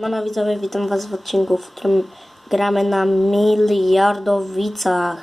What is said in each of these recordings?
Siemano widzowie, witam was w odcinku, w którym gramy na miliardowicach.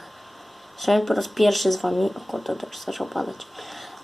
Zresztą po raz pierwszy z wami, o kurde, już zaczął padać.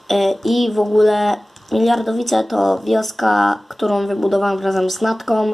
E, I w ogóle miliardowice to wioska, którą wybudowałem razem z Natką.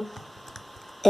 E,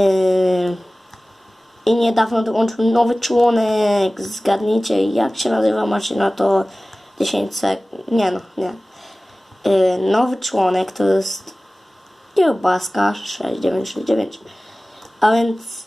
I niedawno dołączył nowy członek. Zgadnijcie jak się nazywa, macie na to 10 sekund. Nie no, nie. E, Nowy członek to jest kiełbaska 6969. A więc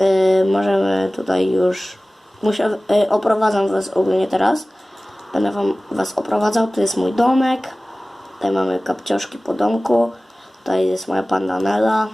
y, możemy tutaj już. Muszę, y, oprowadzam was ogólnie teraz. Będę wam, was oprowadzał. Tu jest mój domek. Tutaj mamy kapcioszki po domku. Tutaj jest moja pandanela.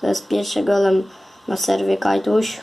To jest pierwszy golem na serwie Kajtuś.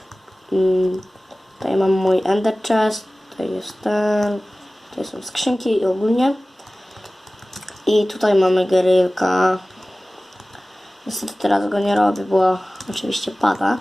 Mm, tutaj mam mój ender chest. Tutaj jest ten. Tutaj są skrzynki i ogólnie. I tutaj mamy gerylka. Niestety teraz go nie robię, bo oczywiście pada.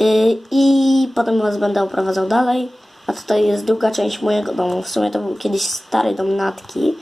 Yy, I potem was będę oprowadzał dalej. A tutaj jest druga część mojego domu. W sumie to był kiedyś stary dom Natki,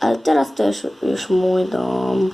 ale teraz to już, już mój dom.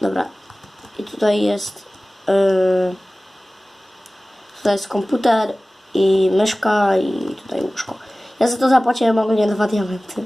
Dobra. I tutaj jest. Yy, tutaj jest komputer i myszka i tutaj łóżko. Ja za to zapłaciłem ogólnie dwa diamenty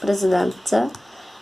prezydentce.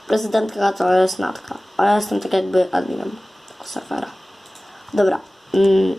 Prezydentka to jest Natka, a ja jestem tak jakby adminem serwera. Dobra. Mm.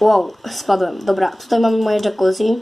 Wow, spadłem. Dobra, tutaj mamy moje jacuzzi.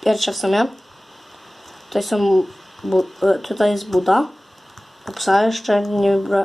Pierwsze w sumie. Tutaj są... E, tutaj jest Buda. Psa jeszcze nie, bra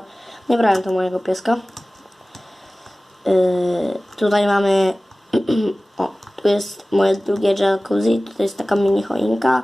nie brałem do mojego pieska. Yy, tutaj mamy... o, tu jest moje drugie jacuzzi. Tutaj jest taka mini choinka.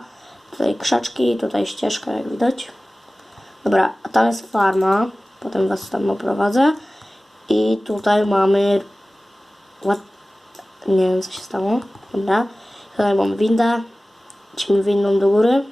Tutaj krzaczki, tutaj ścieżka, jak widać. Dobra, a tam jest farma. Potem was tam oprowadzę. I tutaj mamy... What? Nie wiem, co się stało. Dobra. Tutaj mamy windę. Idźmy windą do góry.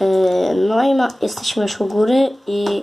Yy, no i ma, jesteśmy już u góry i...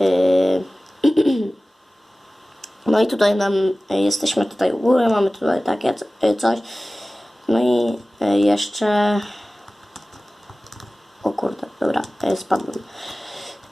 Yy, no i tutaj nam... Jesteśmy tutaj u góry, mamy tutaj takie coś. No i e, jeszcze. O kurde, dobra, e, spadłem.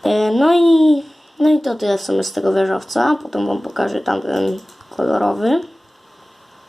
E, No i, no i to tyle w sumie z tego wieżowca. Potem wam pokażę tamten kolorowy.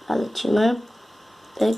A lecimy. Tyk.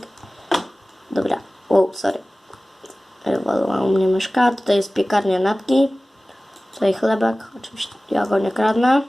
Dobra. Wow, sorry. Walowała mnie myszka. Tutaj jest piekarnia natki. Tutaj chlebek. Oczywiście ja go nie kradnę.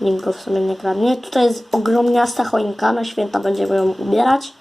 Nikt go w sumie nie kradnie. Tutaj jest ogromniasta choinka. Na święta będziemy ją ubierać.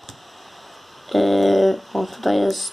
Yy, o, tutaj jest.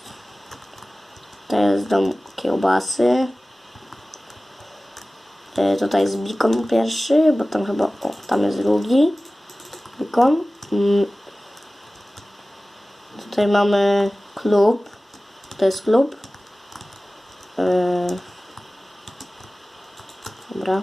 Tutaj jest dom kiełbasy. Yy, tutaj jest bikon pierwszy, bo tam chyba. O, tam jest drugi. Bikon. Mm. Tutaj mamy klub. To jest klub. Yy. Dobra.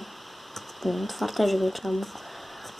Otwarte drzwi czemu.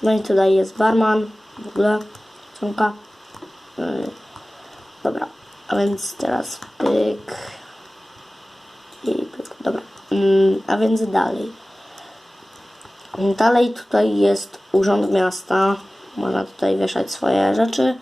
No i tutaj jest barman. W ogóle. Cunka. Yy. A więc teraz pyk i pyk. Dobra, mm, a więc dalej. Dalej tutaj jest urząd miasta. Można tutaj wieszać swoje rzeczy.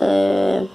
Yy,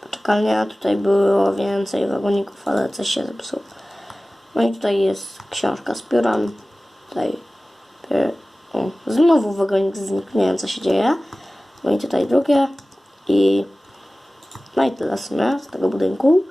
poczekalnia. Tutaj było więcej wagoników, ale coś się zepsuło. No i tutaj jest książka z piórem. Tutaj piór- o, znowu wagonik znikł. Nie wiem co się dzieje. No i tutaj drugie. I no i tyle w sumie z tego budynku.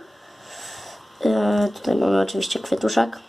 Yy, tutaj mamy oczywiście kwiatuszek.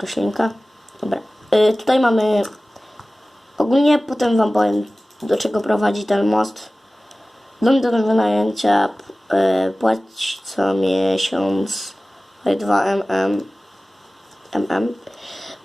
Roślinka. Dobra. Yy, tutaj mamy... Ogólnie potem Wam powiem, do czego prowadzi ten most. Dom do wynajęcia yy, płaci co miesiąc tutaj 2 mm. mm.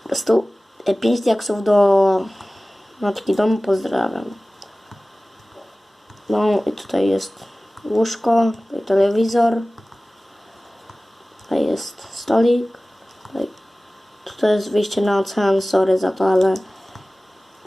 Po prostu 5 diaksów do matki domu. Pozdrawiam. No i tutaj jest łóżko, tutaj telewizor, tutaj jest stolik, tutaj, tutaj jest wyjście na ocean, sorry za to, ale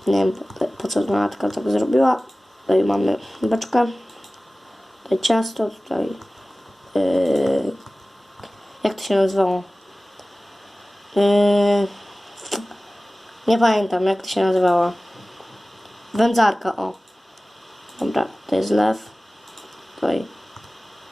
nie wiem po, po co matka tak zrobiła. Tutaj mamy beczkę, tutaj ciasto, tutaj yy, jak to się nazywało? Yy, nie pamiętam jak to się nazywało. Wędzarka, o. Dobra, to jest lew. Tutaj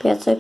piecyk.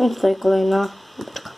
I tutaj kolejna beczka.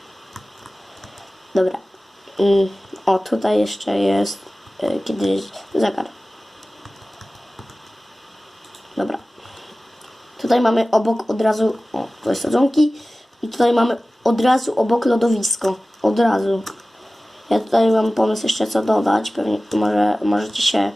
Dobra. Mm, O, tutaj jeszcze jest y, kiedyś zegar. Dobra. Tutaj mamy obok od razu, o, to jest sadzonki i tutaj mamy od razu obok lodowisko. Od razu. Ja tutaj mam pomysł jeszcze co dodać, pewnie może możecie się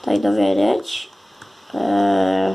tutaj dowiedzieć. Eee,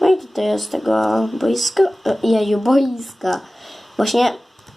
no i tutaj jest tego boiska, e, jeju, boiska. Właśnie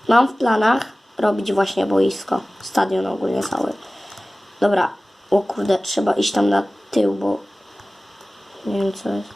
mam w planach robić właśnie boisko, stadion ogólnie cały. Dobra, o kurde, trzeba iść tam na tył, bo nie wiem co jest.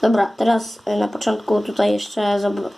Dobra, teraz e, na początku tutaj jeszcze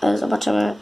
e, zobaczymy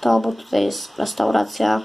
to, bo tutaj jest restauracja.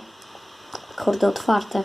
Kurde, otwarte.